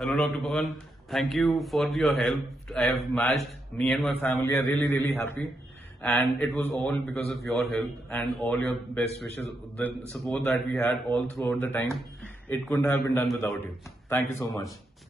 Hello, Dr. Pawan. Thank you for your help. I have matched. Me and my family are really, really happy. And it was all because of your help and all your best wishes, the support that we had all throughout the time. It couldn't have been done without you. Thank you so much.